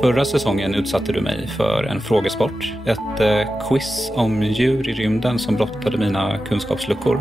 Förra säsongen utsatte du mig för en frågesport. Ett eh, quiz om djur i rymden som blottade mina kunskapsluckor.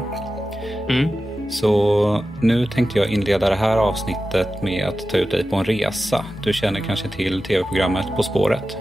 Mm. Så nu tänkte jag inleda det här avsnittet med att ta ut dig på en resa. Du känner kanske till tv-programmet På spåret?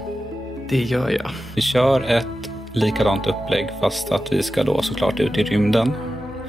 Det gör jag. Vi kör ett likadant upplägg fast att vi ska då såklart ut i rymden.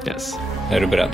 Yes. Är du beredd?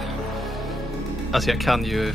Alltså jag kan ju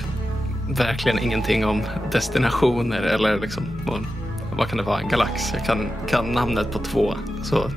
verkligen ingenting om destinationer eller liksom vad, vad kan det vara, en galax. Jag kan, kan namnet på två. Så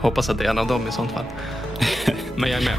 hoppas att det är en av dem i sånt fall. Men jag är med.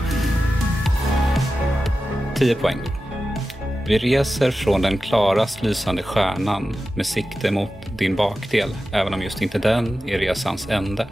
10 poäng. Vi reser från den klarast lysande stjärnan med sikte mot din bakdel, även om just inte den är resans ände.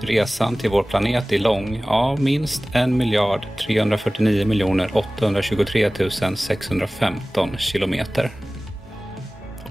Resan till vår planet är lång, ja minst 1 miljard 349 miljoner 823 615 kilometer.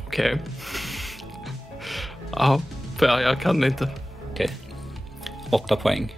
Okej. Ja, för jag, kan inte. Okej. 8 poäng.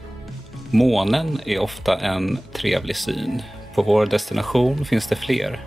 Månen är ofta en trevlig syn. På vår destination finns det fler.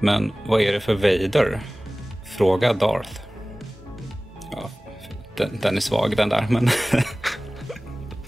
Men vad är det för Vader? Fråga Darth. Ja, den, den är svag den där, men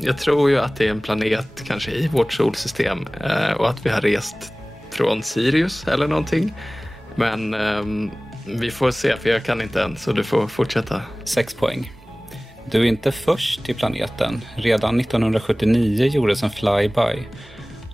Jag tror ju att det är en planet kanske i vårt solsystem eh, och att vi har rest från Sirius eller någonting. Men ehm, vi får se, för jag kan inte än, så du får fortsätta. 6 poäng. Du är inte först till planeten. Redan 1979 gjordes en flyby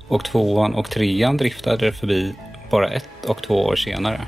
och tvåan och trean driftade förbi bara ett och två år senare.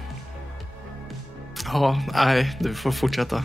Ja, nej, du får fortsätta.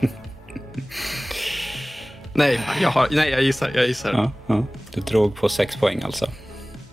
nej, jag har, nej, jag gissar. Jag gissar. Ja, ja. Du drog på 6 poäng alltså.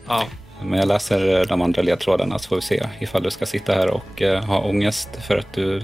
Ja. Men jag läser de andra ledtrådarna så får vi se ifall du ska sitta här och eh, ha ångest för att du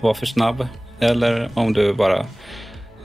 var för snabb eller om du bara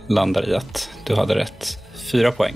landar i att du hade rätt. Fyra poäng.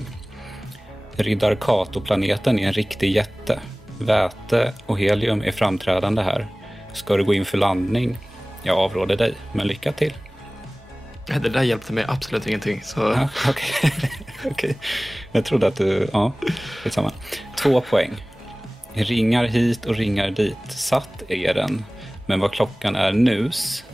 Riddar Kato-planeten är en riktig jätte. Väte och helium är framträdande här. Ska du gå in för landning? Jag avråder dig, men lycka till. Det där hjälpte mig absolut ingenting. Så... Ja, Okej. Okej. Jag trodde att du... Ja, skitsamma. Två poäng. Ringar hit och ringar dit. Satt är den. Men vad klockan är nus,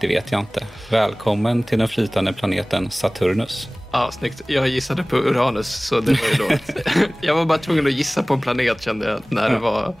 det vet jag inte. Välkommen till den flytande planeten Saturnus. Ja, snyggt. Jag gissade på Uranus, så det var ju då. jag var bara tvungen att gissa på en planet kände jag när det var,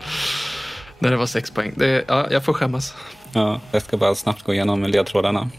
när det var sex poäng. Det, ja, jag får skämmas. Ja, jag ska bara snabbt gå igenom ledtrådarna.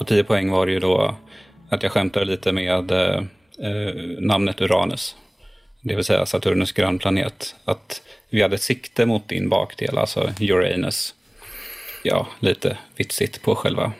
På 10 poäng var det ju då att jag skämtade lite med eh, eh, namnet Uranus. Det vill säga Saturnus grannplanet. Att vi hade sikte mot din bakdel, alltså Uranus. Ja, lite vitsigt på själva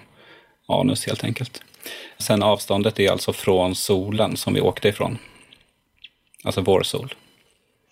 anus helt enkelt. Sen avståndet är alltså från solen som vi åkte ifrån. Alltså vår sol.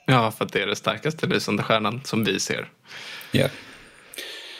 Ja, för att det är den starkaste lysande stjärnan som vi ser. Yeah.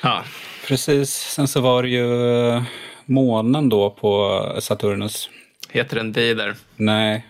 Ja, Precis. Sen så var det ju eh, månen då på Saturnus. heter den Vader? Nej,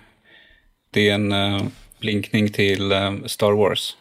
det är en uh, blinkning till eh, Star Wars.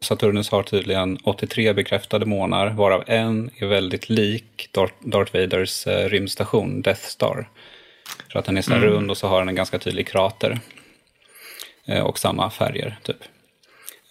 Saturnus har tydligen 83 bekräftade månar, varav en är väldigt lik Darth, Vaders uh, rymdstation, Death Star. För att den är så här rund och så har den en ganska tydlig krater. Eh, och samma färger, typ.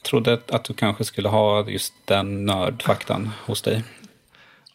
Jag trodde att du kanske skulle ha just den nördfaktan hos dig.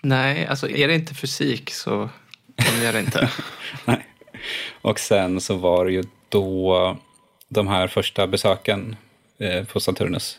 Nej, alltså är det inte fysik så kan jag det inte. Nej. Och sen så var det ju då de här första besöken eh, på Saturnus.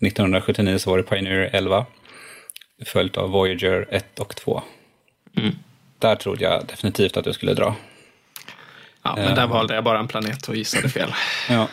1979 så var det Pioneer 11, följt av Voyager 1 och 2. Där trodde jag definitivt att du skulle dra. Ja, men där valde jag bara en planet och gissade fel. Ja.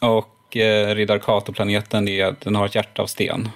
Och eh, Riddarkato-planeten är, den har ett hjärta av sten.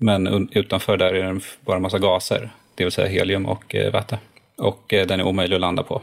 Men utanför där är det bara en massa gaser, det vill säga helium och eh, väte. Och eh, den är omöjlig att landa på.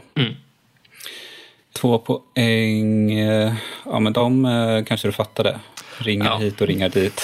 Två poäng, eh, ja men de kanske du fattade. Ringar Ja. hit och ringar dit.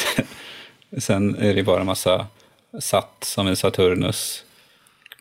Sen är det bara en massa satt som i Saturnus.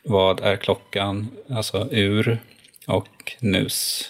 Vad är klockan? Alltså ur och nus.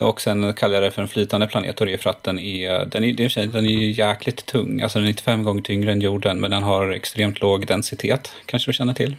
Och sen kallar jag det för en flytande planet och det är för att den är, den är, den är jäkligt tung. Alltså den är 95 gånger tyngre än jorden men den har extremt låg densitet. Kanske du känner till?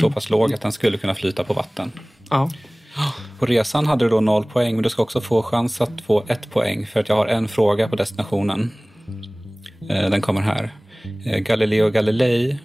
Så pass låg att den skulle kunna flyta på vatten. Ja. På resan hade du då noll poäng, men du ska också få chans att få ett poäng för att jag har en fråga på destinationen. Eh, Den kommer här. Eh, Galileo Galilei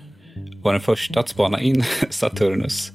var den första att spana in Saturnus.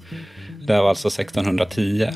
Det här var alltså 1610.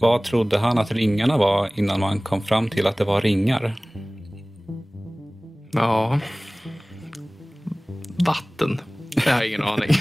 Vad trodde han att ringarna var innan man kom fram till att det var ringar? ja. Vatten. Jag har ingen aning.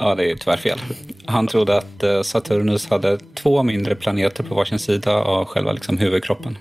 Ja, det är tyvärr fel. Han trodde att eh, Saturnus hade två mindre planeter på varsin sida av själva liksom huvudkroppen.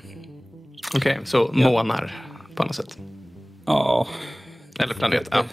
Okej, så månar på något sätt. Ja, Eller planet. Ja.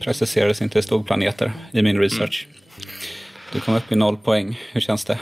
preciserades inte, det stod planeter i min research. Du kom upp i noll poäng. Hur känns det?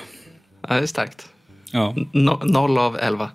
ja, det är starkt. Ja, No, noll av elva.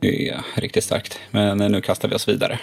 det är riktigt starkt. Men nu kastar vi oss vidare.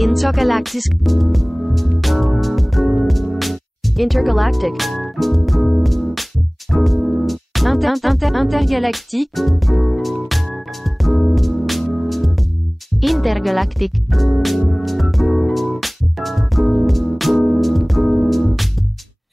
Intergalactisk. Intergalactic. Inter, inter, intergalactique. Intergalactic.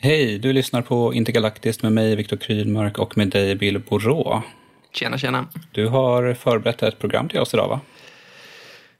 Hej, du lyssnar på Intergalaktiskt med mig, Viktor Krydmark, och med dig, Bill Borå. Tjena, tjena. Du har förberett ett program till oss idag, va?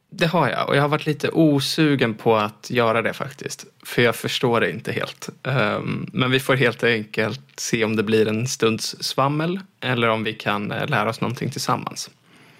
Det har jag och jag har varit lite osugen på att göra det faktiskt. För jag förstår det inte helt. Ehm, men vi får helt enkelt se om det blir en stunds svammel eller om vi kan eh, lära oss någonting tillsammans.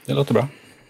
Det låter bra.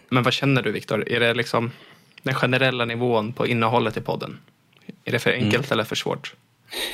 Men vad känner du Viktor? Är det liksom den generella nivån på innehållet i podden? Är det för enkelt eller för svårt?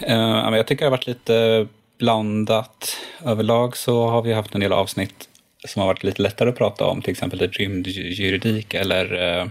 Men jag tycker det har varit lite blandat. Överlag så har vi haft en del avsnitt som har varit lite lättare att prata om, till exempel rymdjuridik eller eh,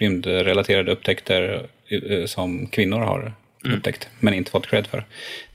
rymdrelaterade upptäckter eh, som kvinnor har upptäckt, men inte fått cred för.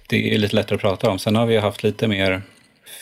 Det är lite lättare att prata om. Sen har vi haft lite mer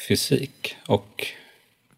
fysik och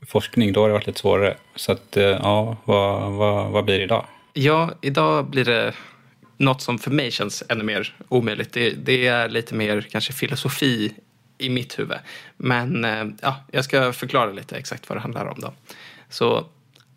forskning, då har det varit lite svårare. Så att, eh, ja, vad, vad, vad blir det idag? Ja, idag blir det något som för mig känns ännu mer omöjligt. Det, det är lite mer kanske filosofi i mitt huvud. Men eh, ja, jag ska förklara lite exakt vad det handlar om då. Så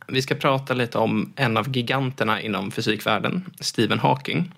vi ska prata lite om en av giganterna inom fysikvärlden, Stephen Hawking.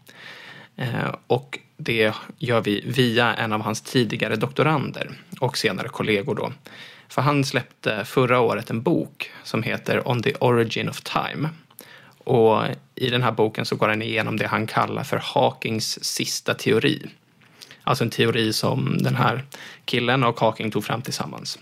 Eh, och det gör vi via en av hans tidigare doktorander och senare kollegor då. För han släppte förra året en bok som heter On the Origin of Time. Och i den här boken så går han igenom det han kallar för Hawkings sista teori. Alltså en teori som den här killen och Hawking tog fram tillsammans.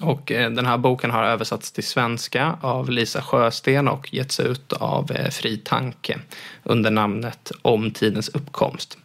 Och eh, den här boken har översatts till svenska av Lisa Sjösten och getts ut av eh, Fri Tanke under namnet Om tidens uppkomst.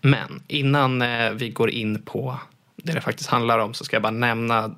Men innan eh, vi går in på det det faktiskt handlar om så ska jag bara nämna att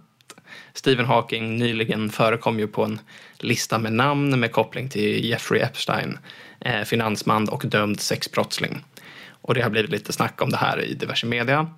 Stephen Hawking nyligen förekom ju på en lista med namn med koppling till Jeffrey Epstein, eh, finansman och dömd sexbrottsling. Och det har blivit lite snack om det här i diverse media.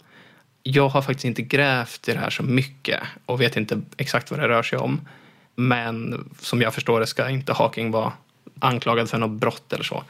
Jag har faktiskt inte grävt i det här så mycket och vet inte exakt vad det rör sig om. Men som jag förstår det ska inte Hawking vara anklagad för något brott eller så.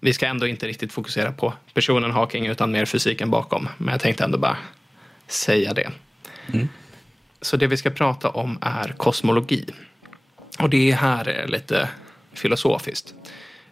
Vi ska ändå inte riktigt fokusera på personen Hawking utan mer fysiken bakom. Men jag tänkte ändå bara säga det. Mm. Så det vi ska prata om är kosmologi. Och det här är lite filosofiskt.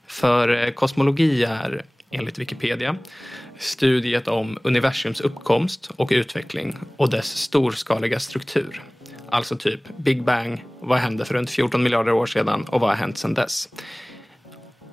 För eh, kosmologi är, enligt Wikipedia, studiet om universums uppkomst och utveckling och dess storskaliga struktur. Alltså typ Big Bang, vad hände för runt 14 miljarder år sedan och vad har hänt sedan dess?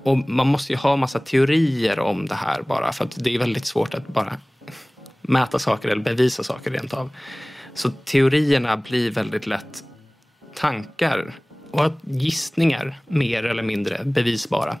Och man måste ju ha massa teorier om det här bara för att det är väldigt svårt att bara mäta saker eller bevisa saker rent av. Så teorierna blir väldigt lätt tankar och gissningar mer eller mindre bevisbara.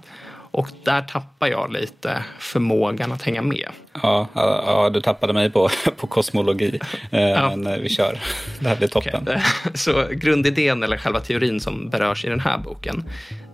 Och där tappar jag lite förmågan att hänga med. Ja, ja, ja du tappade mig på, på kosmologi. Eh, Ja. Men eh, vi kör. Det här blir toppen. Okej. Så grundidén eller själva teorin som berörs i den här boken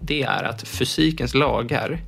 det är att fysikens lagar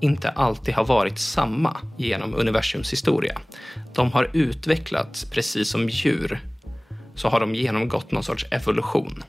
inte alltid har varit samma genom universums historia. De har utvecklats precis som djur så har de genomgått någon sorts evolution.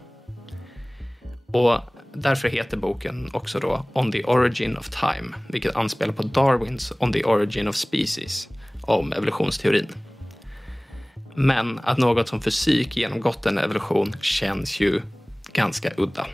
Och därför heter boken också då On the Origin of Time, vilket anspelar på Darwins On the Origin of Species om evolutionsteorin. Men att något som fysik genomgått en evolution känns ju ganska udda.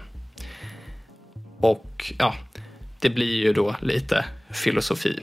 Och ja, det blir ju då lite filosofi.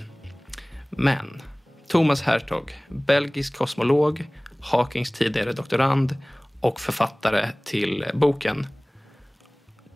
Men Thomas Hertog, belgisk kosmolog, Hawkings tidigare doktorand och författare till boken,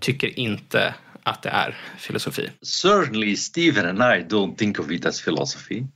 tycker inte att det är filosofi. certainly Stephen and I don't think of it as philosophy,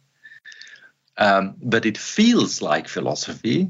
um, but it feels like philosophy.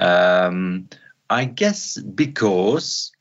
Um, I guess because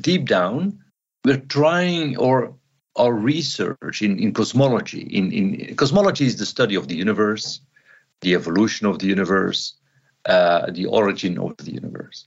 deep down we're trying or our research in, in cosmology in, in cosmology is the study of the universe the evolution of the universe uh, the origin of the universe.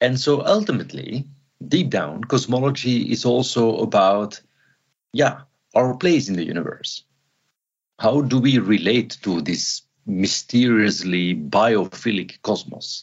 And so ultimately deep down cosmology is also about yeah our place in the universe. How do we relate to this mysteriously biophilic cosmos?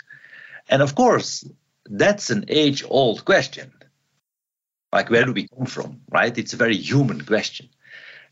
And of course that's an age old question like where do we come from right it's a very human question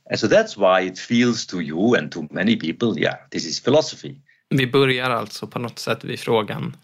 and so that's why it feels to you and to many people yeah this is philosophy Vi börjar alltså på något sätt vid frågan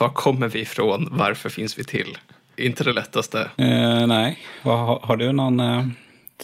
var kommer vi ifrån? Varför finns vi till? Inte det lättaste. Eh, nej, har, har du någon, eh,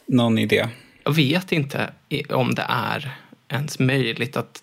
någon idé? Jag vet inte om det är ens möjligt att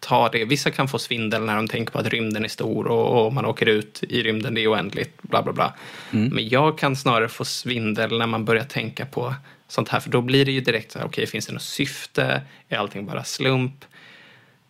ta det. Vissa kan få svindel när de tänker på att rymden är stor och, och man åker ut i rymden, det är oändligt, bla bla bla. Men jag kan snarare få svindel när man börjar tänka på sånt här, för då blir det ju direkt så här, okej, finns det något syfte? Är allting bara slump?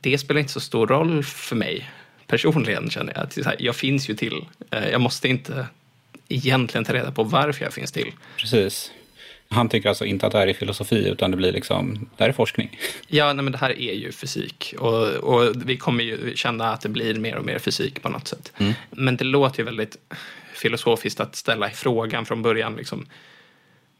Det spelar inte så stor roll för mig personligen, känner jag. Att jag finns ju till. Eh, Jag måste inte egentligen ta reda på varför jag finns till. Precis. Han tycker alltså inte att det här är filosofi, utan det blir liksom, det här är forskning. Ja, nej, men det här är ju fysik och, och vi kommer ju känna att det blir mer och mer fysik på något sätt. Men det låter ju väldigt filosofiskt att ställa frågan från början. Liksom,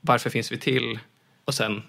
varför finns vi till? Och sen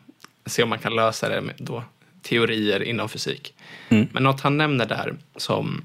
se om man kan lösa det med då, teorier inom fysik. Men något han nämner där som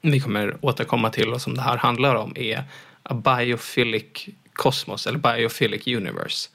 vi kommer återkomma till och som det här handlar om är a biophilic kosmos eller biophilic universe.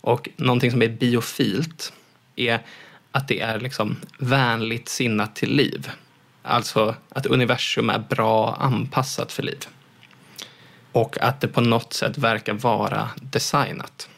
Och någonting som är biofilt är att det är liksom vänligt sinnat till liv. Alltså att universum är bra anpassat för liv. Och att det på något sätt verkar vara designat.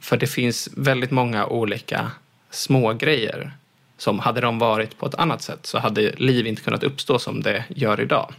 För det finns väldigt många olika små grejer som hade de varit på ett annat sätt så hade liv inte kunnat uppstå som det gör idag.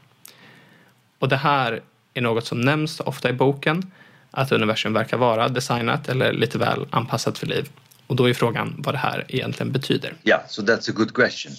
Och det här är något som nämns ofta i boken, att universum verkar vara designat eller lite väl anpassat för liv. Och då är frågan vad det här egentligen betyder. Yeah, so that's a good question.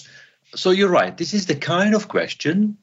So you're right. This is the kind of question.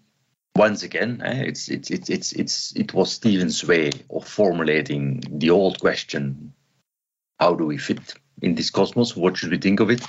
Once again, eh, it's it's it's it's it's it was Stephen's way of formulating the old question: How do we fit in this cosmos? What should we think of it?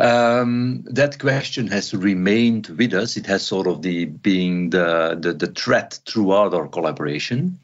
Um, that question has remained with us. It has sort of the being the the, the thread throughout our collaboration.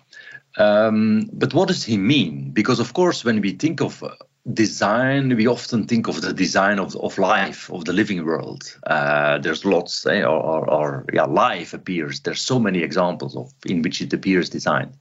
Um, but what does he mean? Because of course, when we think of uh, design, we often think of the design of, of life, of the living world. Uh, there's lots, eh, or, or, or, yeah, life appears. There's so many examples of in which it appears designed.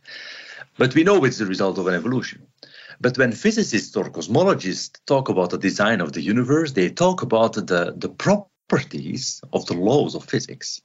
But we know it's the result of an evolution. But when physicists or cosmologists talk about the design of the universe, they talk about the, the properties of the laws of physics.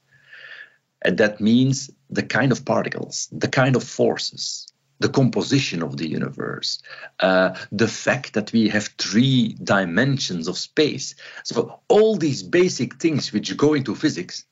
And that means the kind of particles, the kind of forces, the composition of the universe, uh, the fact that we have three dimensions of space. So, all these basic things which go into physics.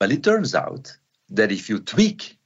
Well, it turns out that if you tweak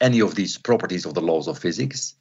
any of these properties of the laws of physics,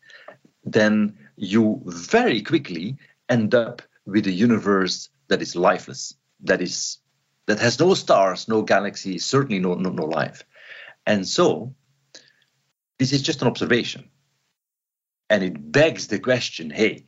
then you very quickly end up with a universe that is lifeless, that is that has no stars, no galaxies, certainly no, no, no life. And so this is just an observation. And it begs the question, hey,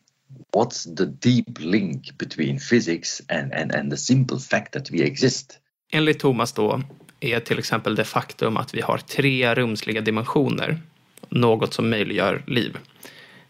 what's the deep link between physics and, and, and the simple fact that we exist? Enligt Thomas då är till exempel det faktum att vi har tre rumsliga dimensioner något som möjliggör liv.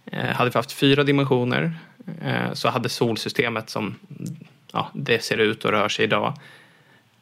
Eh, hade vi haft fyra dimensioner eh, så hade solsystemet som ja, det ser ut och rör sig idag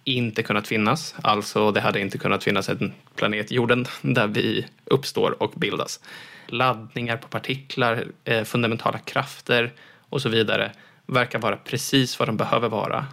inte kunnat finnas. Alltså det hade inte kunnat finnas en planet, jorden, där vi uppstår och bildas. Laddningar på partiklar, eh, fundamentala krafter och så vidare verkar vara precis vad de behöver vara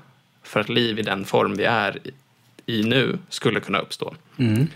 för att liv i den form vi är i nu skulle kunna uppstå. Mm.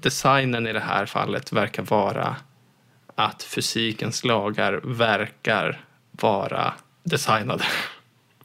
Designen i det här fallet verkar vara att fysikens lagar verkar vara designade.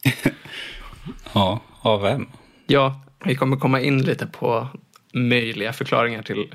ja, av vem? Ja, vi kommer komma in lite på möjliga förklaringar till,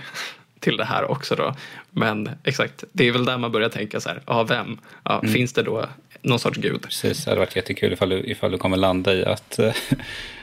till det här också då. Men exakt, det är väl där man börjar tänka så här, ja vem? Ja, mm. Finns det då någon sorts gud? Precis, det hade varit jättekul ifall du, ifall du kommer landa i att,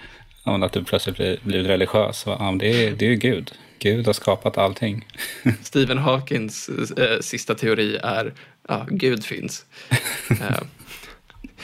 äh, att du plötsligt blir, blir religiös. Ja, det, är, det är ju Gud. Gud har skapat allting. Stephen Hawkins äh, sista teori är, ja, Gud finns. äh,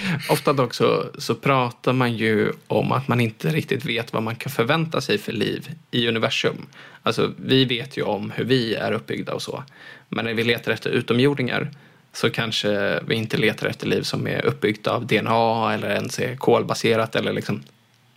Ofta dock så, så pratar man ju om att man inte riktigt vet vad man kan förvänta sig för liv i universum. Alltså, vi vet ju om hur vi är uppbyggda och så. Men när vi letar efter utomjordingar så kanske vi inte letar efter liv som är uppbyggt av DNA eller ens är kolbaserat eller liksom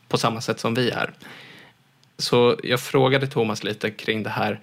på samma sätt som vi är. Så jag frågade Thomas lite kring det här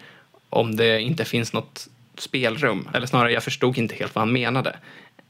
om det inte finns något spelrum, eller snarare jag förstod inte helt vad han menade.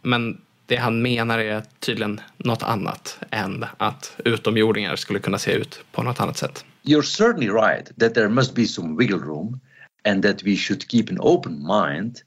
Men det han menar är tydligen något annat än att utomjordingar skulle kunna se ut på något annat sätt. You're certainly right that there must be some wiggle room and that we should keep an open mind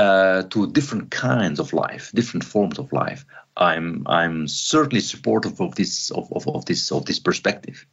uh, to different kinds of life, different forms of life. I'm I'm certainly supportive of this of, of, of this of this perspective.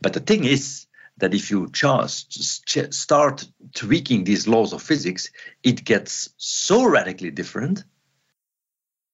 But the thing is that if you just start tweaking these laws of physics, it gets so radically different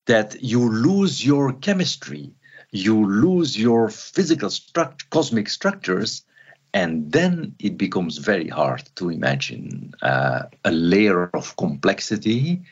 that you lose your chemistry, you lose your physical struct- cosmic structures, and then it becomes very hard to imagine uh, a layer of complexity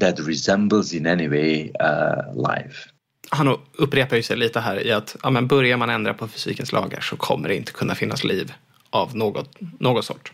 that resembles in any way uh, life. Han upprepar ju sig lite här i att ja, men börjar man ändra på fysikens lagar så kommer det inte kunna finnas liv av något, något sort.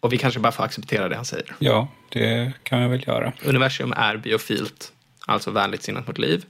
Och vi kanske bara får acceptera det han säger. Ja, det kan vi väl göra. Universum är biofilt alltså vänligt sinnat mot liv.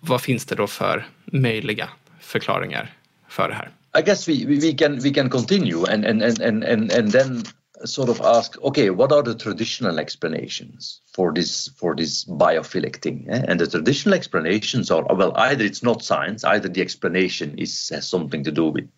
Vad finns det då för möjliga förklaringar för det här? I guess we, we can we can continue and and and and and then sort of ask okay what are the traditional explanations for this for this biophilic thing eh? and the traditional explanations are well either it's not science either the explanation is has something to do with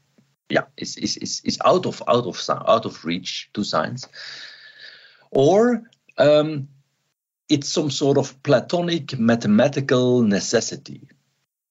yeah is is is, is out of out of out of reach to science or um, it's some sort of platonic mathematical necessity,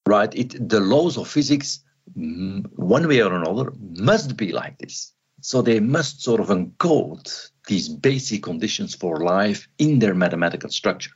right? It, the laws of physics, mm, one way or another, must be like this. So they must sort of encode these basic conditions for life in their mathematical structure.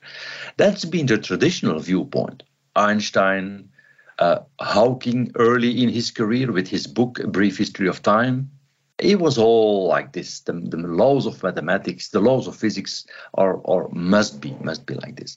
That's been the traditional viewpoint. Einstein, uh, Hawking early in his career with his book A Brief History of Time, it was all like this. The, the laws of mathematics, the laws of physics are or must be must be like this.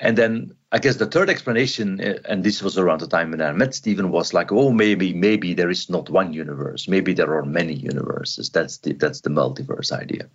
And then I guess the third explanation, uh, and this was around the time when I met Stephen, was like, oh, maybe maybe there is not one universe, maybe there are many universes. That's the that's the multiverse idea,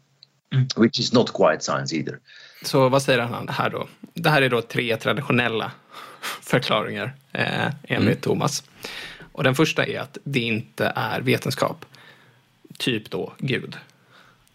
mm. which is not quite science either. Så vad säger han här då? Det här är då tre traditionella förklaringar eh, enligt Thomas. Och den första är att det inte är vetenskap. Typ då Gud.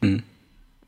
Mm.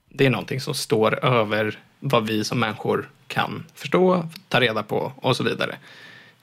Det är någonting som står över vad vi som människor kan förstå, ta reda på och så vidare.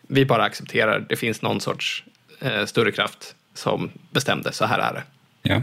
Vi bara accepterar, det finns någon sorts eh, större kraft som bestämde, så här är det. Ja.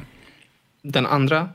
Den andra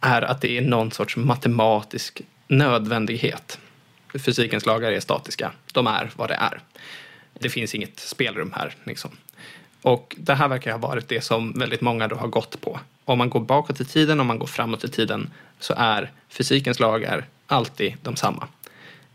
är att det är någon sorts matematisk nödvändighet. Fysikens lagar är statiska. De är vad det är. Det finns inget spelrum här. Liksom. Och det här verkar ha varit det som väldigt många då har gått på. Om man går bakåt i tiden, om man går framåt i tiden, så är fysikens lagar alltid de samma.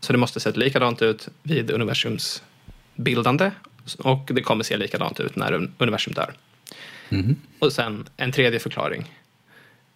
Så det måste sett likadant ut vid universums bildande och det kommer se likadant ut när universum dör. Och sen en tredje förklaring.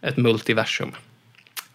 Ett multiversum.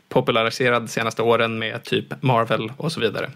Populariserad de senaste åren med typ Marvel och så vidare.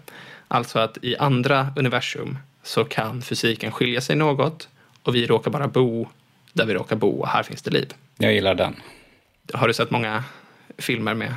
Alltså att i andra universum så kan fysiken skilja sig något och vi råkar bara bo där vi råkar bo och här finns det liv. Jag gillar den. Har du sett många filmer med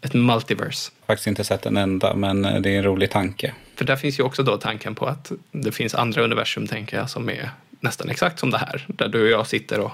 ett multiverse? Faktiskt inte sett en enda, men det är en rolig tanke. För där finns ju också då tanken på att det finns andra universum, tänker jag, som är nästan exakt som det här. Där du och jag sitter och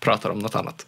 pratar om något annat.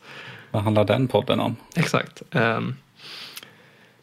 Vad handlar den podden om? Exakt. Ehm,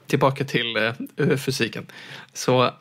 tillbaka till eh, fysiken. Så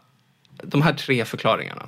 de här tre förklaringarna.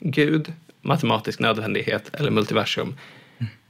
Gud, matematisk nödvändighet eller multiversum.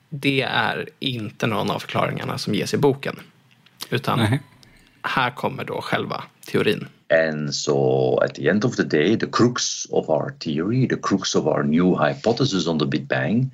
Det är inte någon av förklaringarna som ges i boken. Utan Nej. Här kommer då själva teorin. And so, at the end of the day, the crux of our theory, the crux of our new hypothesis on the Big Bang,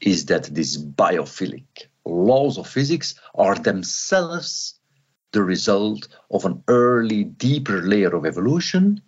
is that these biophilic laws of physics are themselves the result of an early, deeper layer of evolution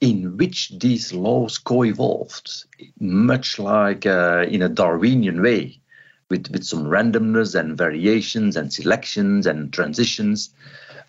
in which these laws co evolved, much like uh, in a Darwinian way, with, with some randomness and variations and selections and transitions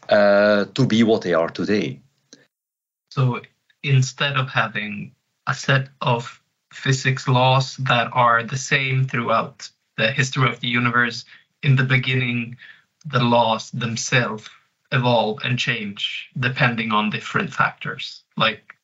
uh, to be what they are today. So instead of having a set of physics laws that are the same throughout the history of the universe, in the beginning, the laws themselves evolve and change depending on different factors, like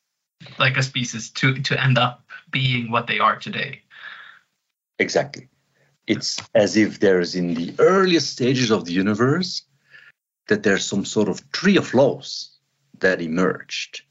like a species to to end up being what they are today. Exactly. It's as if there's in the earliest stages of the universe that there's some sort of tree of laws that emerged.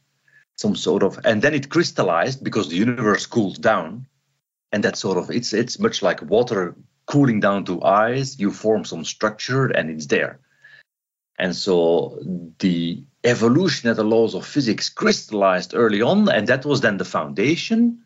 Some sort of and then it crystallized because the universe cooled down. And that sort of it's it's much like water cooling down to ice, you form some structure and it's there. And so the evolution of the laws of physics crystallized early on, and that was then the foundation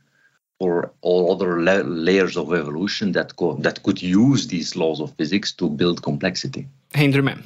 for all other la- layers of evolution that, co- that could use these laws of physics to build complexity. Hängde?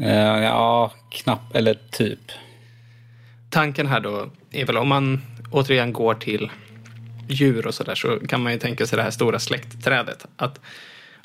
Eh, ja, knapp eller typ. Tanken här då är väl om man återigen går till djur och sådär så kan man ju tänka sig det här stora släktträdet. Att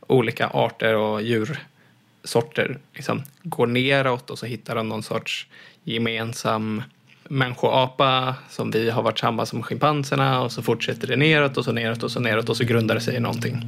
olika arter och djursorter liksom går neråt och så hittar de någon sorts gemensam människoapa som vi har varit samma som schimpanserna och så fortsätter det neråt och så neråt och så neråt och så grundar det sig i någonting.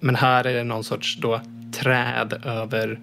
Men här är det någon sorts då träd över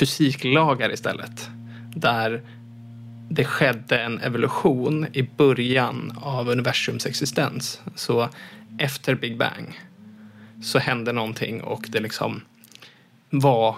fysiklagar istället. Där det skedde en evolution i början av universums existens. Så efter Big Bang så hände någonting och det liksom var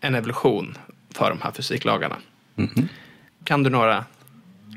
en evolution för de här fysiklagarna. Kan du några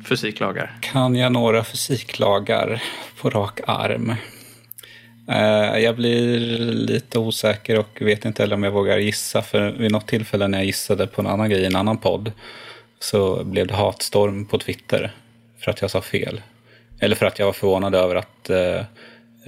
fysiklagar? Kan jag några fysiklagar på rak arm? Eh, Jag blir lite osäker och vet inte heller om jag vågar gissa. För vid något tillfälle när jag gissade på en annan grej i en annan podd så blev det hatstorm på Twitter för att jag sa fel. Eller för att jag var förvånad över att eh,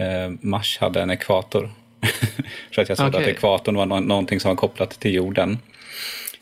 eh, Mars hade en ekvator. för att jag trodde Okej. att ekvatorn var nå- någonting som var kopplat till jorden.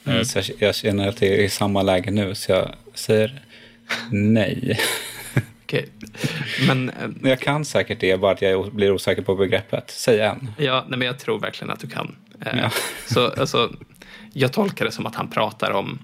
Eh, Så jag, jag känner att det är i samma läge nu, så jag säger nej. Okej. Men jag kan säkert det, bara att jag blir osäker på begreppet. Säg en. Ja, nej, men jag tror verkligen att du kan. Eh, Ja. Så, alltså, jag tolkar det som att han pratar om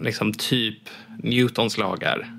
liksom, typ Newtons lagar.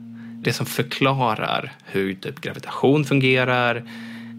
Det som förklarar hur typ, gravitation fungerar.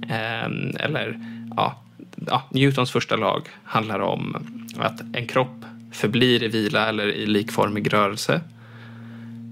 Eh, eller ja, ja, Newtons första lag handlar om att en kropp förblir i vila eller i likformig rörelse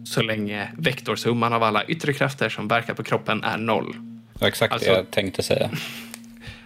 så länge vektorsumman av alla yttre krafter som verkar på kroppen är noll. Var exakt Alltså- det jag tänkte säga.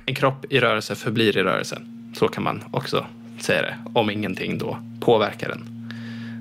En kropp i rörelse förblir i rörelse. Så kan man också säga det. Om ingenting då påverkar den.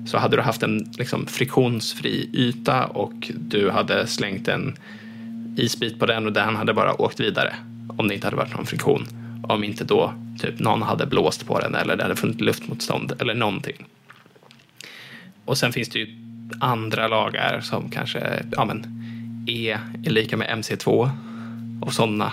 Så hade du haft en liksom, friktionsfri yta och du hade slängt en isbit på den och den hade bara åkt vidare. Om det inte hade varit någon friktion. Om inte då typ någon hade blåst på den eller det hade funnits luftmotstånd eller någonting. Och sen finns det ju andra lagar som kanske, ja men E är lika med MC2 och sådana.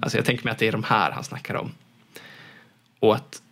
Alltså jag tänker mig att det är de här han snackar om. Och att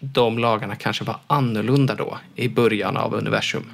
de lagarna kanske var annorlunda då i början av universum.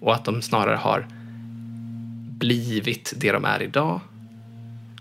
Och att de snarare har blivit det de är idag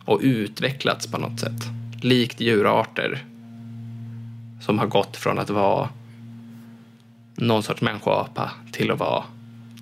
och utvecklats på något sätt. Likt djurarter som har gått från att vara någon sorts människoapa till att vara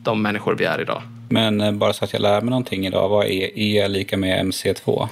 de människor vi är idag. Men eh, bara så att jag lär mig någonting idag. Vad är E lika med MC2?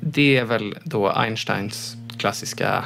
Det är väl då Einsteins klassiska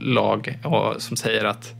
lag som säger att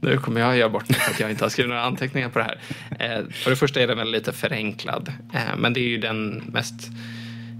nu kommer jag göra bort mig för att jag inte har skrivit några anteckningar på det här. Eh, för det första är den väl lite förenklad, eh, men det är ju den mest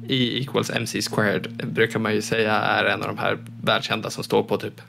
E equals MC squared brukar man ju säga är en av de här världskända som står på typ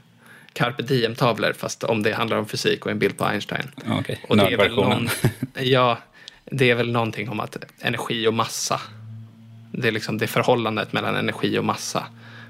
carpe diem-tavlor fast om det handlar om fysik och en bild på Einstein. Okej, Och det är, väl nördversionen. någon, ja, det är väl någonting om att energi och massa. Det är liksom det förhållandet mellan energi och massa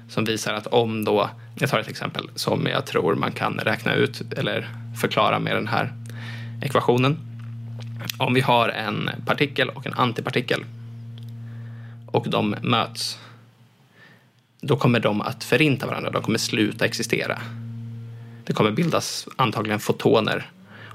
som visar att om då, jag tar ett exempel som jag tror man kan räkna ut eller förklara med den här ekvationen. Om vi har en partikel och en antipartikel och de möts, då kommer de att förinta varandra, de kommer sluta existera. Det kommer bildas antagligen fotoner,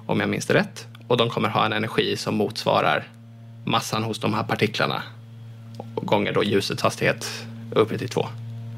om jag minns det rätt. Och de kommer ha en energi som motsvarar massan hos de här partiklarna gånger då ljusets hastighet uppe till två.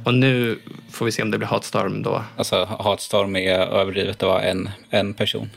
Och nu får vi se om det blir hatstorm då. Alltså hatstorm är överdrivet. Det var en, en person.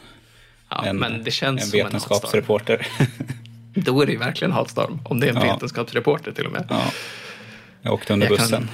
Ja, en, men det känns en som en vetenskapsreporter. Då är det ju verkligen hatstorm. Om det är en Ja. vetenskapsreporter till och med. ja. Jag åkte under Jag kan- bussen.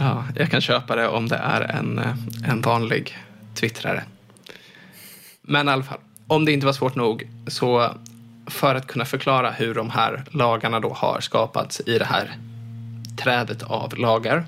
Ja, jag kan köpa det om det är en, en vanlig twittrare. Men i alla fall, om det inte var svårt nog så för att kunna förklara hur de här lagarna då har skapats i det här trädet av lagar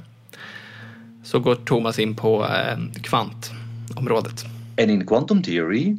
så går Thomas in på eh, kvantområdet. And in quantum theory,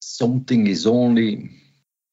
something is only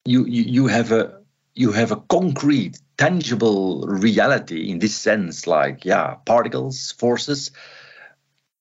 you, you you have a you have a concrete, tangible reality in this sense, like yeah, particles, forces,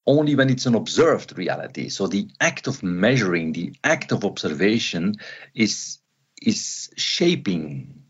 only when it's an observed reality. So the act of measuring, the act of observation is is shaping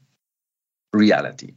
reality.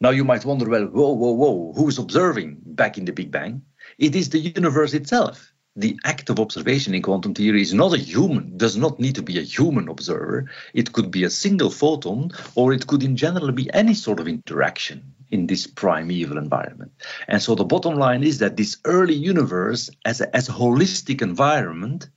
Now you might wonder, well, whoa, whoa, whoa, who's observing back in the Big Bang? It is the universe itself. The act of observation in quantum theory is not a human, does not need to be a human observer. It could be a single photon, or it could in general be any sort of interaction in this primeval environment. And so the bottom line is that this early universe, as a, as a holistic environment,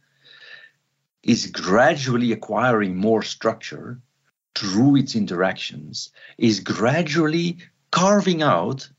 is gradually acquiring more structure through its interactions, is gradually carving out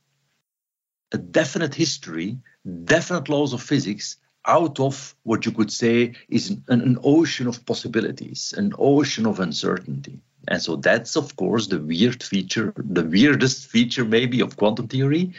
a definite history, definite laws of physics out of what you could say is an, an ocean of possibilities, an ocean of uncertainty. And so that's, of course, the weird feature, the weirdest feature maybe of quantum theory,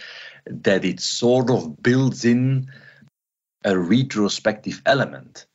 that it sort of builds in a retrospective element.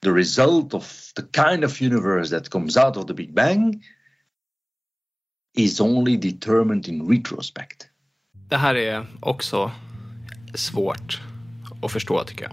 The result of the kind of universe that comes out of the Big Bang is only determined in retrospect. Det här är också svårt att förstå tycker jag.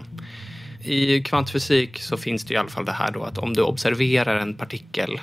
I kvantfysik så finns det i alla fall det här då att om du observerar en partikel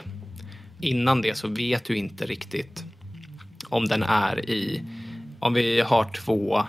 innan det så vet du inte riktigt om den är i, om vi har två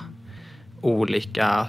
olika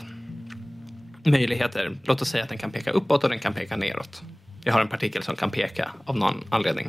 möjligheter. Låt oss säga att den kan peka uppåt och den kan peka neråt. Vi har en partikel som kan peka av någon anledning.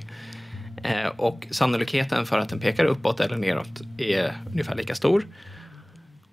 Eh, och sannolikheten för att den pekar uppåt eller neråt är ungefär lika stor.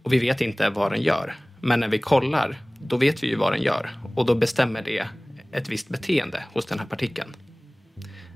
Och vi vet inte vad den gör. Men när vi kollar, då vet vi ju vad den gör. Och då bestämmer det ett visst beteende hos den här partikeln.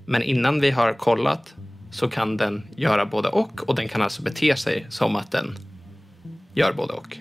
Men innan vi har kollat så kan den göra både och. Och den kan alltså bete sig som att den gör både och.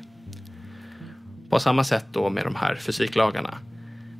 På samma sätt då med de här fysiklagarna.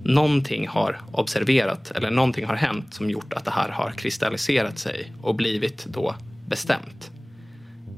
någonting har observerat eller någonting har hänt som gjort att det här har kristalliserat sig och blivit då bestämt.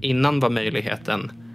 Innan var möjligheten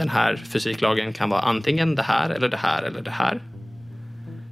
den här fysiklagen kan vara antingen det här eller det här eller det här.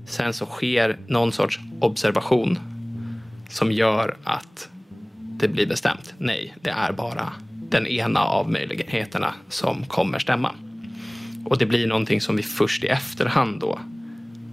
Sen så sker någon sorts observation som gör att det blir bestämt. Nej, det är bara den ena av möjligheterna som kommer stämma. Och det blir någonting som vi först i efterhand då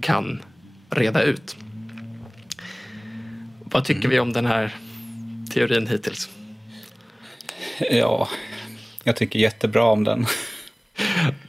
kan reda ut. Vad tycker mm. vi om den här teorin hittills? Ja, jag tycker jättebra om den.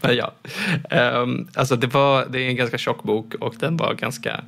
Men ja, um, alltså det, var, det är en ganska tjock bok och den var ganska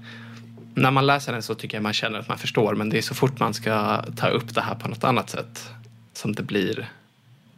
när man läser den så tycker jag man känner att man förstår men det är så fort man ska ta upp det här på något annat sätt som det blir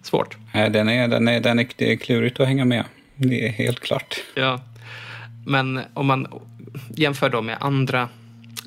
svårt. Den är, den är, den är, det är klurigt att hänga med. Det är helt klart. Ja. Men om man jämför då med andra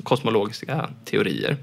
kosmologiska teorier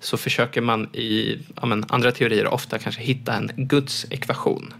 så försöker man i ja men, andra teorier ofta kanske hitta en Guds ekvation.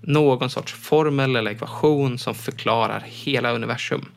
Någon sorts formel eller ekvation som förklarar hela universum.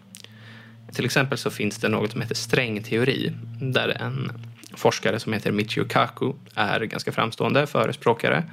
Till exempel så finns det något som heter strängteori där en forskare som heter Michio Kaku är ganska framstående förespråkare.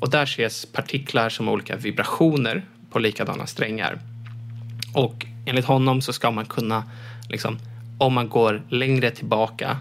Och där ses partiklar som olika vibrationer på likadana strängar. Och enligt honom så ska man kunna, liksom, om man går längre tillbaka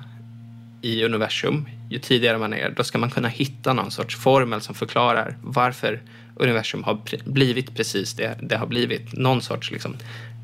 i universum, ju tidigare man är, då ska man kunna hitta någon sorts formel som förklarar varför universum har blivit precis det det har blivit. Någon sorts liksom,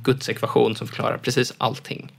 Guds ekvation som förklarar precis allting.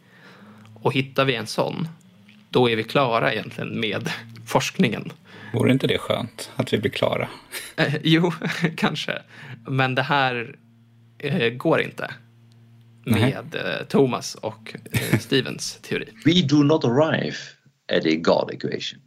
Och hittar vi en sån, då är vi klara egentligen med forskningen. Vore inte det skönt att vi blir klara? Eh, jo, kanske. Men det här eh, går inte med eh, Thomas och eh, Stevens teori. We do not arrive at a God equation.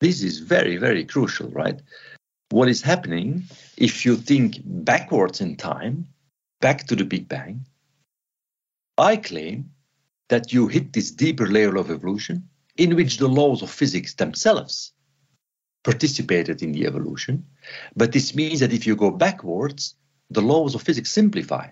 This is very, very crucial, right? What is happening if you think backwards in time, back to the Big Bang? I claim that you hit this deeper layer of evolution in which the laws of physics themselves participated in the evolution. But this means that if you go backwards, the laws of physics simplify.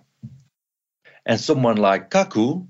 And someone like Kaku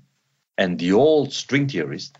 and the old string theorist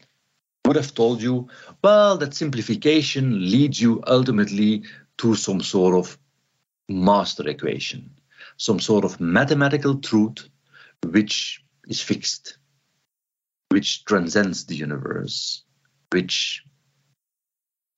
would have told you, well, that simplification leads you ultimately to some sort of master equation, some sort of mathematical truth which is fixed, which transcends the universe, which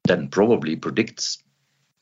then probably predicts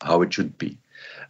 how it should be.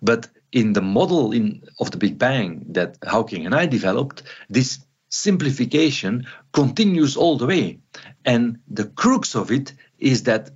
But in the model in, of the Big Bang that Hawking and I developed, this simplification continues all the way. And the crux of it is that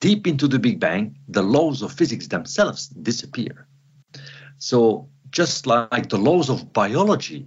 deep into the Big Bang, the laws of physics themselves disappear. So, just like the laws of biology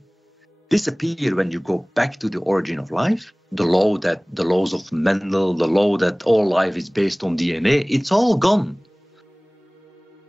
disappear when you go back to the origin of life. The law that the laws of Mendel, the law that all life is based on DNA, it's all gone.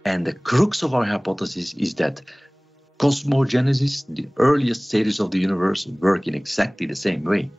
And the crux of our hypothesis is that cosmogenesis, the earliest stages of the universe, work in exactly the same way.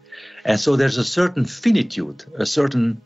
And so there's a certain finitude, a certain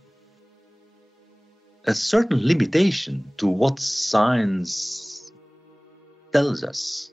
a certain limitation to what science tells us.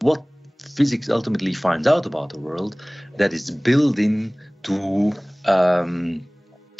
What physics ultimately finds out about the world that is built into um,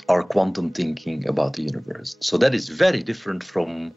our quantum thinking about the universe. So that is very different from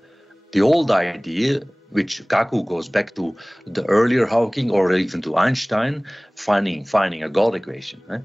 the old idea, which Kaku goes back to the earlier Hawking or even to Einstein, finding, finding a God equation. Eh?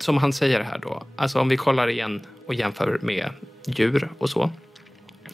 Som han säger här då, alltså om vi kollar igen och jämför med djur och så.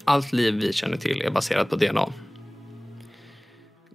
Allt liv vi känner till är baserat på DNA.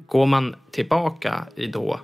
Går man tillbaka i då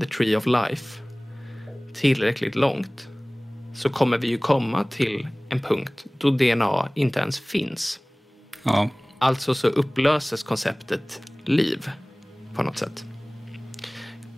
The Tree of Life tillräckligt långt så kommer vi ju komma till en punkt då DNA inte ens finns. Ja. Alltså så upplöses konceptet liv på något sätt.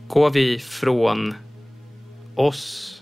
Går vi från oss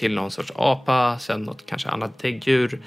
till någon sorts apa, sen något kanske annat däggdjur.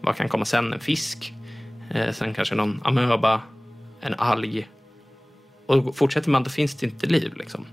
Vad kan komma sen? En fisk. Eh, sen kanske någon amöba, en alg och fortsätter man då finns det inte liv. Liksom.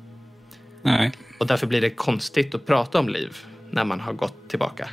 Nej. Och därför blir det konstigt att prata om liv när man har gått tillbaka.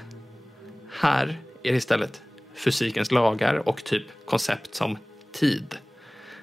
Här är det istället fysikens lagar och typ koncept som tid.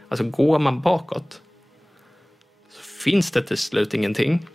Alltså går man bakåt så finns det till slut ingenting.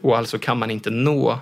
Och alltså kan man inte nå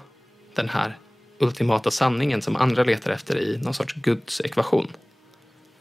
den här ultimata sanningen som andra letar efter i någon sorts Guds ekvation.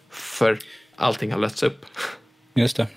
För allting har lösts upp. Just det.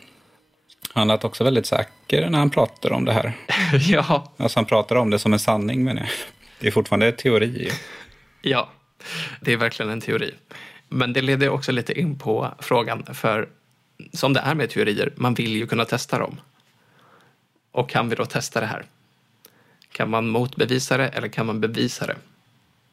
Han lät också väldigt säker när han pratade om det här. ja. Alltså han pratar om det som en sanning menar jag. Det är fortfarande teori. Ja, det är verkligen en teori. Men det leder också lite in på frågan, för som det är med teorier, man vill ju kunna testa dem. Och kan vi då testa det här? Kan man motbevisa det eller kan man bevisa det?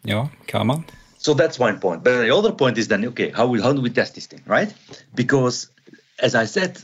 Ja, kan man. So that's one point. But the other point is then, okay, how, we, how do we test this thing, right? Because as I said,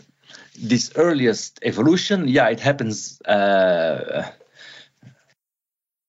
this earliest evolution, yeah, it happens, uh,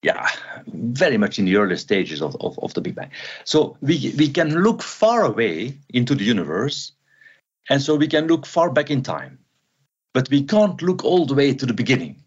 yeah, very much in the early stages of, of, of the Big Bang. So we, we can look far away into the universe, and so we can look far back in time. But we can't look all the way to the beginning,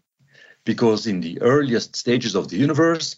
because in the earliest stages of the universe,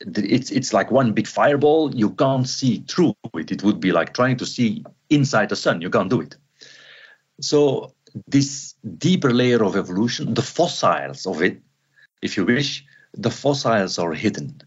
it's it's like one big fireball. You can't see through it. It would be like trying to see inside the sun. You can't do it. So this deeper layer of evolution, the fossils of it, if you wish, the fossils are hidden.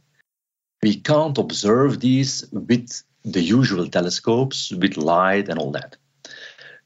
We can't observe these with the usual telescopes, with light and all that.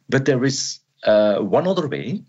But there is uh, one other way,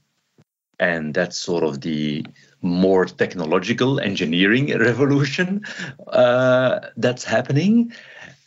and that's sort of the more technological engineering revolution uh, that's happening.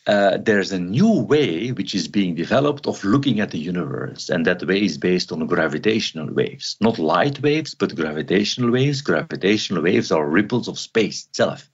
Uh, there's a new way which is being developed of looking at the universe, and that way is based on gravitational waves, not light waves, but gravitational waves. Gravitational waves are ripples of space itself.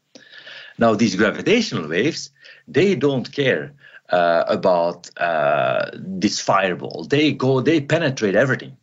Now, these gravitational waves, they don't care uh, about uh, this fireball. They go, they penetrate everything.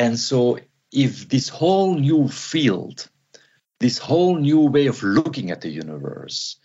And so, if this whole new field, this whole new way of looking at the universe,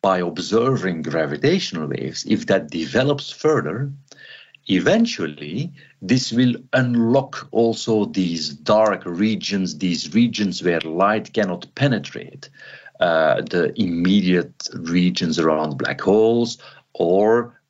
by observing gravitational waves, if that develops further, eventually this will unlock also these dark regions, these regions where light cannot penetrate, uh, the immediate regions around black holes or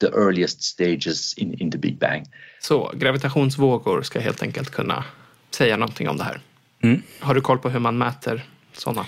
the earliest stages in, in the Big Bang. Så gravitationsvågor ska helt enkelt kunna säga någonting om det här. Mm. Har du koll på hur man mäter sådana?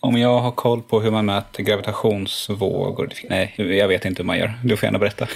Om jag har koll på hur man mäter gravitationsvågor? Nej, jag vet inte hur man gör. Du får gärna berätta.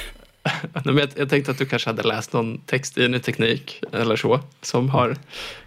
jag tänkte att du kanske hade läst någon text i Ny Teknik eller så som har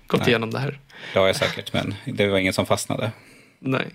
gått Nej. igenom det här. Det har jag säkert, men det var ingen som fastnade. Nej,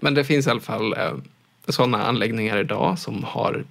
men det finns i alla fall eh, sådana anläggningar idag som har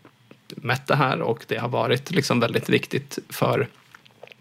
mätt det här och det har varit liksom väldigt viktigt för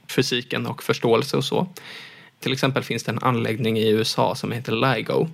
fysiken och förståelse och så. Till exempel finns det en anläggning i USA som heter LIGO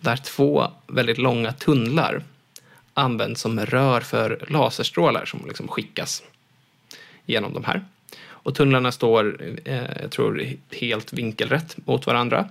där två väldigt långa tunnlar används som rör för laserstrålar som liksom skickas genom de här. Och tunnlarna står, eh, jag tror, helt vinkelrätt mot varandra.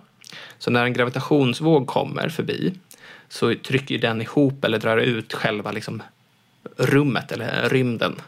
Så när en gravitationsvåg kommer förbi så trycker den ihop eller drar ut själva liksom rummet eller rymden.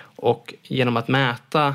Och genom att mäta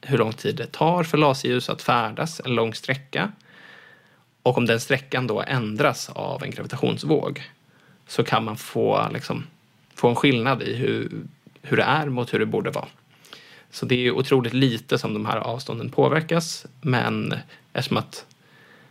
hur lång tid det tar för laserljus att färdas en lång sträcka och om den sträckan då ändras av en gravitationsvåg så kan man få, liksom, få en skillnad i hur, hur det är mot hur det borde vara. Så det är otroligt lite som de här avstånden påverkas men eftersom att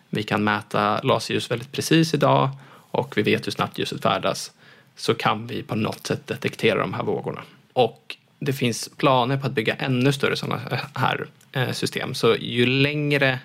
vi kan mäta laserljus väldigt precis idag och vi vet hur snabbt ljuset färdas så kan vi på något sätt detektera de här vågorna. Och det finns planer på att bygga ännu större sådana här eh, system. Så ju längre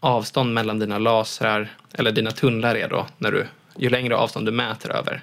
avstånd mellan dina lasrar, eller dina tunnlar är då, när du, ju längre avstånd du mäter över,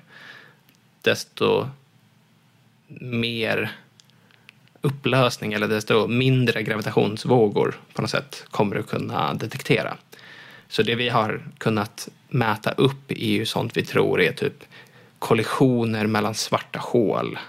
desto mer upplösning eller desto mindre gravitationsvågor på något sätt kommer du kunna detektera. Så det vi har kunnat mäta upp är ju sånt vi tror är typ kollisioner mellan svarta hål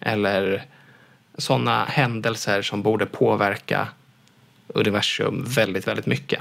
eller sådana händelser som borde påverka universum väldigt, väldigt mycket.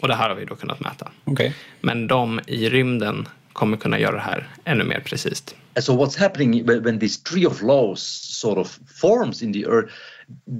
Och det här har vi då kunnat mäta. Okay. Men de i rymden kommer kunna göra det här ännu mer precis. So what's happening when this tree of laws sort of forms in the earth,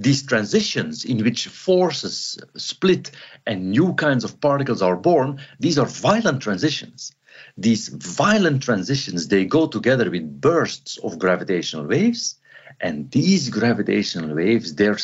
these transitions in which forces split and new kinds of particles are born, these are violent transitions. These violent transitions, they go together with bursts of gravitational waves, and these gravitational waves, they're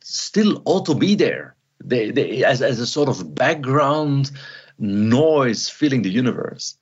still ought to be there they, they, as, as a sort of background noise filling the universe.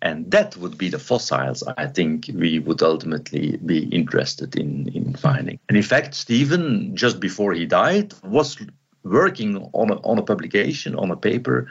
And that would be the fossils I think we would ultimately be interested in, in finding. And in fact, Stephen, just before he died, was working on a, on a publication, on a paper,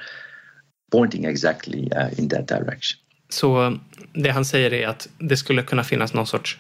pointing exactly uh, in that direction. Så det han säger är att det skulle kunna finnas någon sorts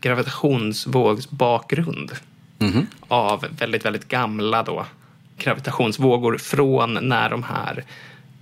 gravitationsvågsbakgrund Mhm. av väldigt, väldigt gamla då gravitationsvågor från när de här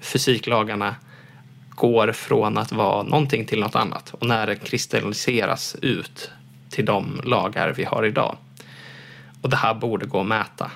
fysiklagarna går från att vara någonting till något annat och när det kristalliseras ut till de lagar vi har idag. Och det här borde gå att mäta.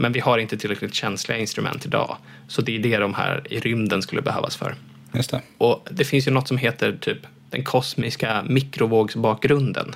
Men vi har inte tillräckligt känsliga instrument idag. Så det är det de här i rymden skulle behövas för. Just det. Och det finns ju något som heter typ den kosmiska mikrovågsbakgrunden.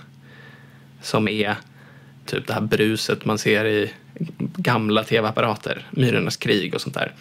Som är typ det här bruset man ser i gamla tv-apparater, Myrornas krig och sånt där.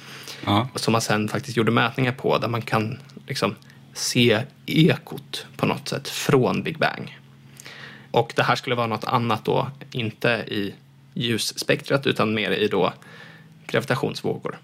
Ja. Som man sen faktiskt gjorde mätningar på där man kan liksom se ekot på något sätt från Big Bang. Och det här skulle vara något annat då, inte i ljusspektrat utan mer i då gravitationsvågor.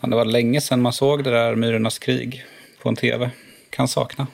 Fan, det var länge sedan man såg det där Myrornas krig på en tv. Kan sakna.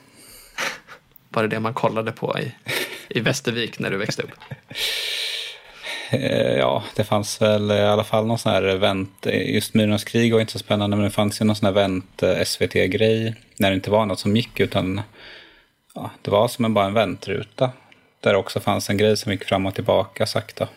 Var det det man kollade på i, i Västervik när du växte upp? Eh, Ja, det fanns väl i alla fall någon sån här event. Just Myrornas krig var inte så spännande, men det fanns ju någon sån här event eh, SVT-grej. När det inte var något som gick, utan ja, det var som en, bara en väntruta. Där också fanns en grej som gick fram och tillbaka sakta.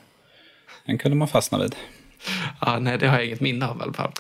Den kunde man fastna vid. Ja, nej, det har jag inget minne av i alla fall.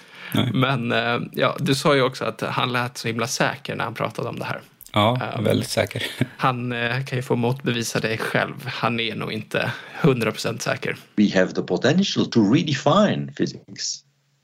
Men eh, ja, du sa ju också att han lät så himla säker när han pratade om det här. Ja, Um, väldigt säker. Han eh, kan ju få motbevisa det själv. Han är nog inte 100% säker. we have the potential to redefine physics,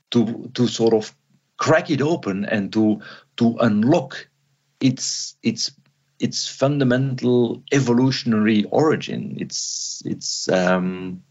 to to sort of crack it open and to to unlock its its its fundamental evolutionary origin. It's it's um,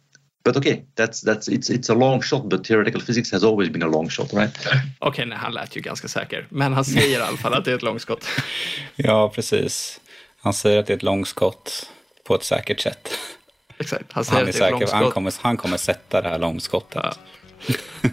but okay, that's that's it's it's a long shot. But theoretical physics has always been a long shot, right? Okej, nej, han lät ju ganska säker. Men han säger i alla fall att det är ett långskott. Ja, precis. Han säger att det är ett långskott på ett säkert sätt. Exakt, han säger Han är att det är ett säker, han långskott. kommer, han kommer sätta det här långskottet. Ja.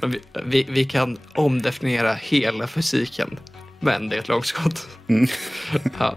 Vi, vi, vi kan omdefiniera hela fysiken. Men det är ett långskott. Ja.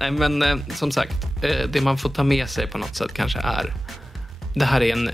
Nej, men eh, som sagt, eh, det man får ta med sig på något sätt kanske är det här är en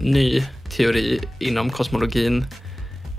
ny teori inom kosmologin.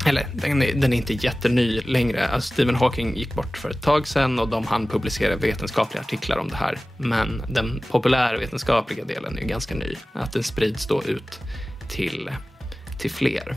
Eller den är, den är inte jätteny längre. Alltså, Stephen Hawking gick bort för ett tag sedan och de hann publicera vetenskapliga artiklar om det här. Men den populärvetenskapliga delen är ganska ny. Att den sprids då ut till, till fler.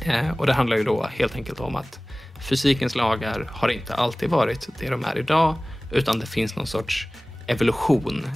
Eh, och det handlar ju då helt enkelt om att fysikens lagar har inte alltid varit det de är idag, utan det finns någon sorts evolution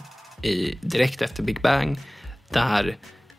i, direkt efter Big Bang, där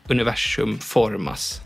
universum formas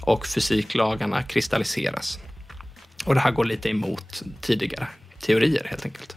och fysiklagarna kristalliseras. Och det här går lite emot tidigare teorier helt enkelt.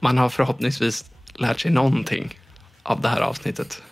Man har förhoppningsvis lärt sig någonting av det här avsnittet.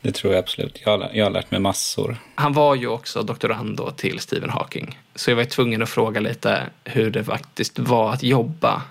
Det tror jag absolut. Jag har, jag har lärt mig massor. Han var ju också doktorand då till Stephen Hawking. Så jag var tvungen att fråga lite hur det faktiskt var att jobba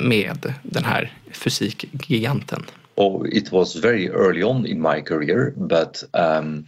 med den här fysikgiganten. Oh, it was very early on in my career, but um,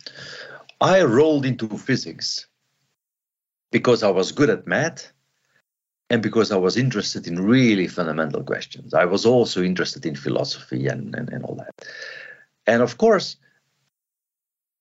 I rolled into physics because I was good at math and because I was interested in really fundamental questions. I was also interested in philosophy and, and, and all that. And of course,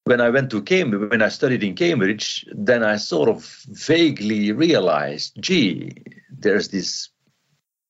when I went to Cambridge, when I studied in Cambridge, then I sort of vaguely realized, gee, there's this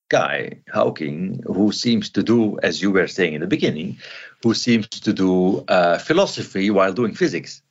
guy, Hawking, who seems to do, as you were saying in the beginning, who seems to do uh, philosophy while doing physics.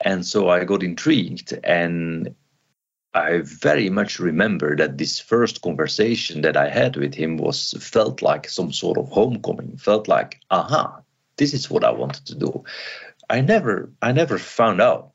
And so I got intrigued, and I very much remember that this first conversation that I had with him was felt like some sort of homecoming. Felt like, aha, this is what I wanted to do. I never, I never found out.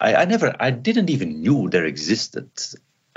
I, I never, I didn't even knew there existed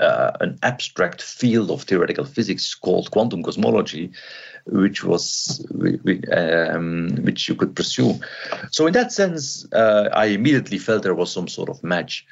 uh, an abstract field of theoretical physics called quantum cosmology, which was um, which you could pursue. So in that sense, uh, I immediately felt there was some sort of match.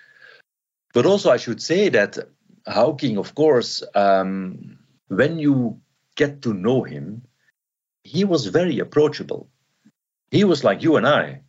But also, I should say that Hawking, of course, um, when you get to know him, he was very approachable. He was like you and I,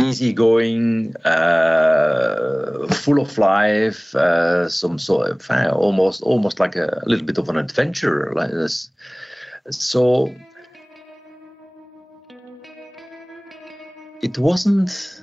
easygoing, uh, full of life, uh, some sort of uh, almost almost like a, a little bit of an adventurer like this. So it wasn't.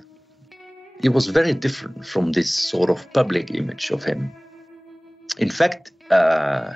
It was very different from this sort of public image of him. In fact, uh,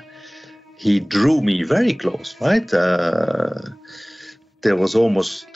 he drew me very close, right? There was almost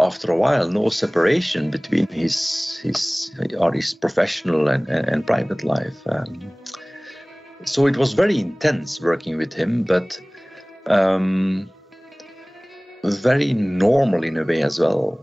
after a while no separation between his his or his professional and, and, and private life. Um, so it was very intense working with him, but um, very normal in a way as well.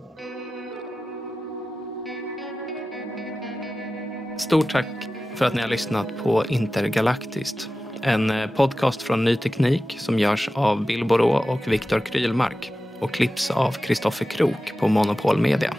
Stort tack för att ni har lyssnat på Intergalaktiskt. En eh, podcast från Ny Teknik som görs av Bill Borå och Viktor Krylmark och klipps av Kristoffer Krok på Monopol Media.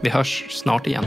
Vi hörs snart igen.